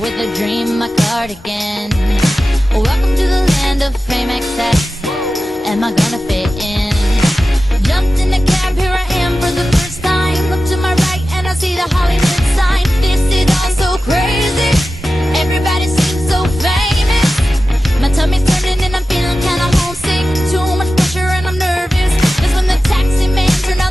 with a dream, my cardigan.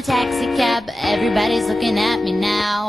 a taxi cab, everybody's looking at me now.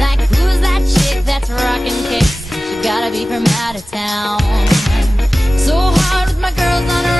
Like, who's that chick that's rocking kicks? She gotta be from out of town. So hard with my girls on her